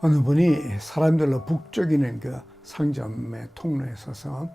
어느 분이 사람들로 북적이는 그 상점의 통로에 서서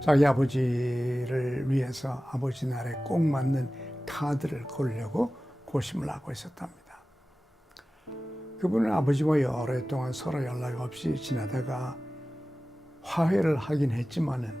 자기 아버지를 위해서 아버지 날에 꼭 맞는 카드를 고르려고 고심을 하고 있었답니다. 그분은 아버지와 여러 해 동안 서로 연락 없이 지내다가 화해를 하긴 했지만은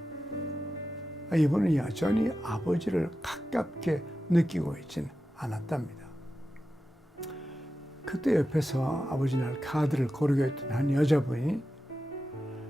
이분은 여전히 아버지를 가깝게 느끼고 있지는 않았답니다. 그때 옆에서 아버지 날 카드를 고르고 있던 한 여자분이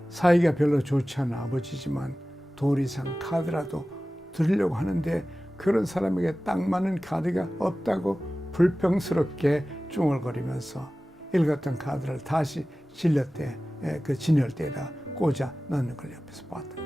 사이가 별로 좋지 않은 아버지지만 도리상 카드라도 드리려고 하는데 그런 사람에게 딱 맞는 카드가 없다고 불평스럽게 중얼거리면서 읽었던 카드를 다시 진열대 그 진열대에다 꽂아 넣는 걸 옆에서 봤답니다.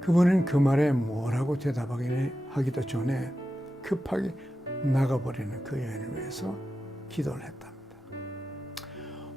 그분은 그 말에 뭐라고 대답하기도 전에 급하게 나가버리는 그 여인을 위해서 기도를 했답니다.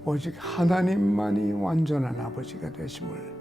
오직 하나님만이 완전한 아버지가 되심을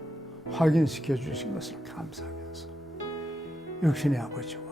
확인시켜 주신 것을 감사하면서 육신의 아버지와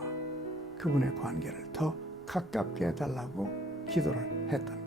그분의 관계를 더 가깝게 해달라고 기도를 했답니다.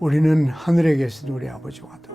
우리는 하늘에 계신 우리 아버지와도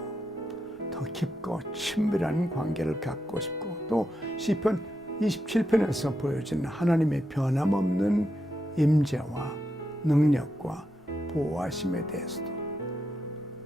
더 깊고 친밀한 관계를 갖고 싶고 또 시편 27편에서 보여진 하나님의 변함없는 임재와 능력과 보호하심에 대해서도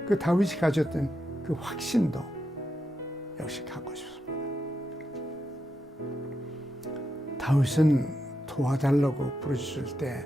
그 다윗이 가졌던 그 확신도 역시 갖고 싶습니다. 다윗은 도와달라고 부르셨을 때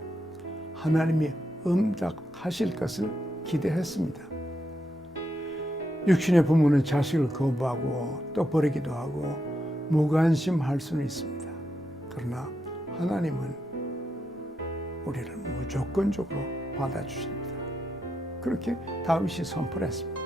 하나님이 응답하실 것을 기대했습니다. 육신의 부모는 자식을 거부하고 또 버리기도 하고 무관심할 수는 있습니다. 그러나 하나님은 우리를 무조건적으로 받아주십니다. 그렇게 다윗이 선포했습니다.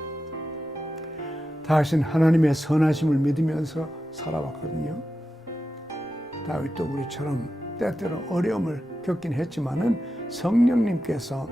다윗은 하나님의 선하심을 믿으면서 살아왔거든요. 다윗도 우리처럼 때때로 어려움을 겪긴 했지만은 성령님께서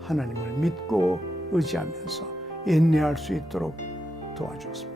하나님을 믿고 의지하면서 인내할 수 있도록 도와주었습니다.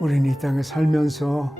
우리는 이 땅에 살면서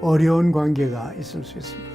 어려운 관계가 있을 수 있습니다.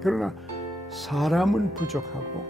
그러나 사람은 부족하고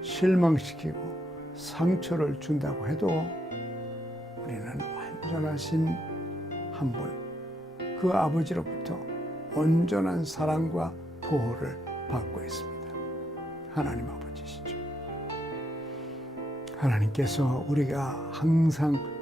실망시키고 상처를 준다고 해도 우리는 완전하신 한 분, 그 아버지로부터 온전한 사랑과 보호를 받고 있습니다. 하나님 아버지시죠. 하나님께서 우리가 항상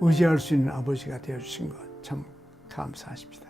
의지할 수 있는 아버지가 되어 주신 것 참 감사하십니다.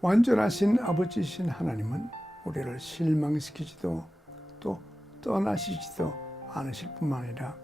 완전하신 아버지신 하나님은 우리를 실망시키지도 또 떠나시지도 않으실 뿐만 아니라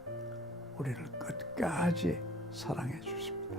우리를 끝까지 사랑해 주십니다.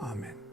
아멘.